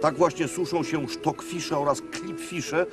Tak właśnie suszą się sztokfisze oraz klipfisze.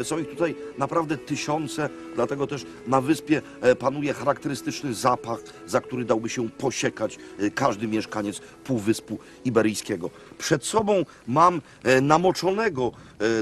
E, Są ich tutaj naprawdę tysiące, dlatego też na wyspie e, panuje charakterystyczny zapach, za który dałby się posiekać e, każdy mieszkaniec Półwyspu Iberyjskiego. Przed sobą mam namoczonego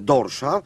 dorsza.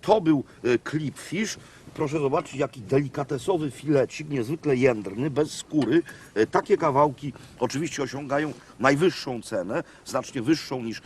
To był klipfish. Proszę zobaczyć, jaki delikatesowy filecik, niezwykle jędrny, bez skóry. E, Takie kawałki oczywiście osiągają najwyższą cenę, znacznie wyższą niż e,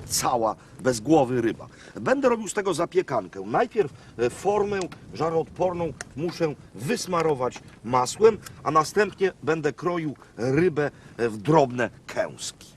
cała bez głowy ryba. Będę robił z tego zapiekankę. Najpierw e, formę żaroodporną muszę wysmarować masłem, a następnie będę kroił rybę w drobne kęski.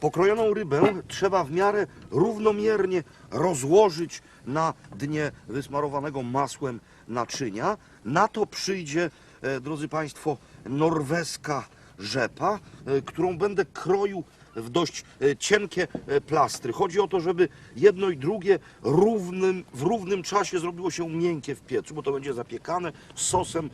Pokrojoną rybę trzeba w miarę równomiernie rozłożyć na dnie wysmarowanego masłem naczynia. Na to przyjdzie, e, drodzy Państwo, norweska rzepa, e, którą będę kroił w dość e, cienkie plastry. Chodzi o to, żeby jedno i drugie równym, w równym czasie zrobiło się miękkie w piecu, bo to będzie zapiekane sosem.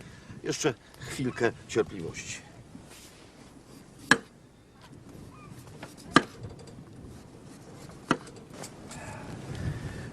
Jeszcze chwilkę cierpliwości.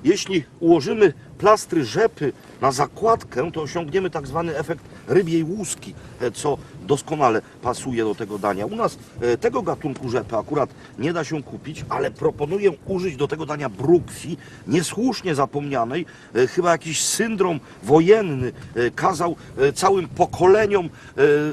Jeśli ułożymy plastry rzepy na zakładkę, to osiągniemy tak zwany efekt rybiej łuski, e, co doskonale pasuje do tego dania. U nas e, tego gatunku rzepy akurat nie da się kupić, ale proponuję użyć do tego dania brukwi, niesłusznie zapomnianej. E, Chyba jakiś syndrom wojenny kazał całym pokoleniom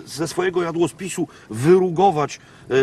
ze swojego jadłospisu wyrugować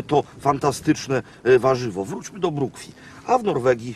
to fantastyczne warzywo. Wróćmy do brukwi. A w Norwegii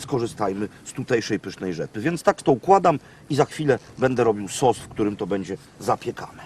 skorzystajmy z tutejszej pysznej rzepy. Więc tak to układam i za chwilę będę robił sos, w którym to będzie zapiekane.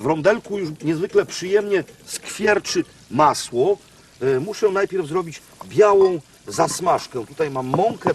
W rondelku już niezwykle przyjemnie skwierczy masło. E, Muszę najpierw zrobić białą zasmażkę. Tutaj mam mąkę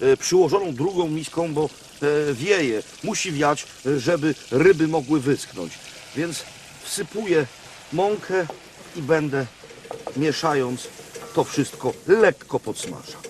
e, przyłożoną drugą miską, bo e, wieje. Musi wiać, e, żeby ryby mogły wyschnąć. Więc wsypuję mąkę i będę mieszając to wszystko lekko podsmażał.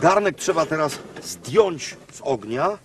Garnek trzeba teraz zdjąć z ognia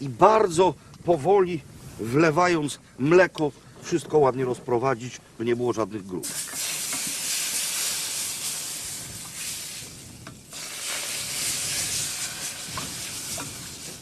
i bardzo powoli wlewając mleko wszystko ładnie rozprowadzić, by nie było żadnych grudek.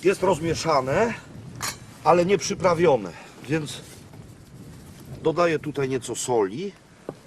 Jest rozmieszane, ale nie przyprawione, więc dodaję tutaj nieco soli,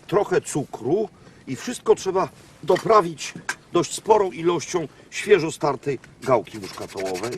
trochę cukru i wszystko trzeba doprawić dość sporą ilością świeżo startej gałki muszkatołowej.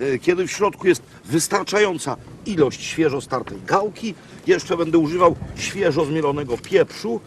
E, Kiedy w środku jest wystarczająca ilość świeżo startej gałki, jeszcze będę używał świeżo zmielonego pieprzu,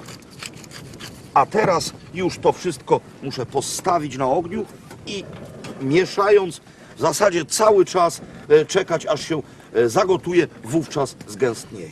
a teraz już to wszystko muszę postawić na ogniu i mieszając w zasadzie cały czas e, czekać aż się zagotuje, wówczas zgęstnieje.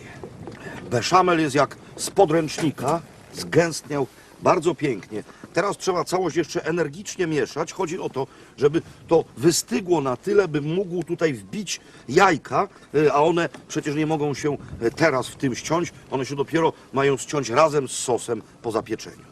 Beszamel jest jak z podręcznika, zgęstniał bardzo pięknie. Teraz trzeba całość jeszcze energicznie mieszać. Chodzi o to, żeby to wystygło na tyle, by mógł tutaj wbić jajka, e, a one przecież nie mogą się e, teraz w tym ściąć. One się dopiero mają ściąć razem z sosem po zapieczeniu.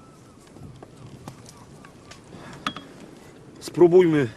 Spróbujmy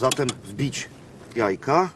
zatem wbić jajka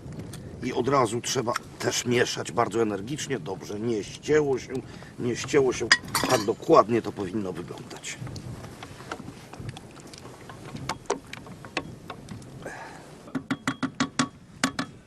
i od razu trzeba też mieszać bardzo energicznie. Dobrze, nie ścięło się, nie ścięło się. Tak dokładnie to powinno wyglądać.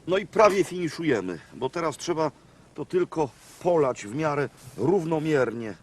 No i prawie finiszujemy, bo teraz trzeba to tylko polać w miarę równomiernie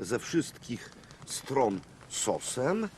ze wszystkich stron sosem e,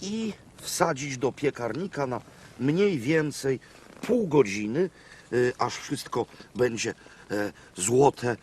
i wsadzić do piekarnika na mniej więcej pół godziny, e, aż wszystko będzie e, złote e,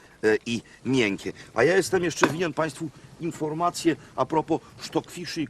i miękkie. A ja jestem jeszcze winien Państwu informację a propos sztokfiszy i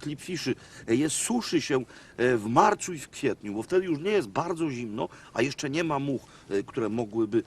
klipfiszy. E, Je suszy się w marcu i w kwietniu, bo wtedy już nie jest bardzo zimno, a jeszcze nie ma much, które mogłyby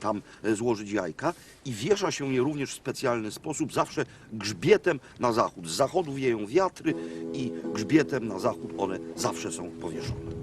tam złożyć jajka. I wiesza się je również w specjalny sposób, zawsze grzbietem na zachód. Z zachodu wieją wiatry i grzbietem na zachód one zawsze są powieszone.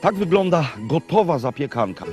Tak wygląda gotowa zapiekanka.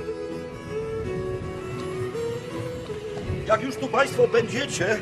Jak już tu Państwo będziecie,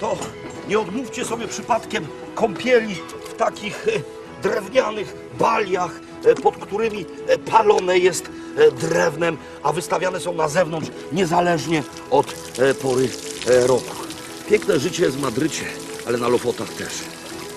to Nie odmówcie sobie przypadkiem kąpieli w takich e, drewnianych baliach, e, pod którymi e, palone jest drewnem, a wystawiane są na zewnątrz niezależnie od pory roku. Piękne życie jest w Madrycie, ale na Lofotach też.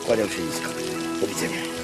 Kłaniam się nisko. Do widzenia.